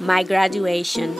My graduation,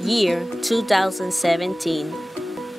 year 2017,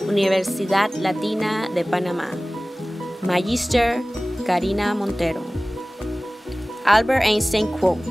Universidad Latina de Panamá. Magister Kharina Montero. Albert Einstein quote,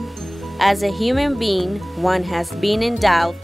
As a human being, one has been endowed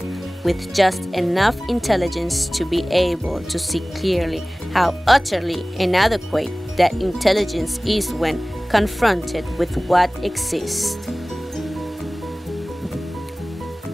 with just enough intelligence to be able to see clearly how utterly inadequate that intelligence is when confronted with what exists.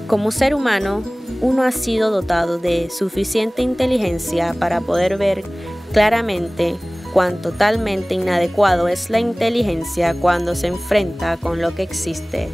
Como ser humano, uno ha sido dotado de suficiente inteligencia para poder ver claramente cuán totalmente inadecuado es la inteligencia cuando se enfrenta con lo que existe.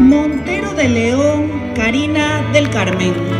Montero de León, Karina del Carmen.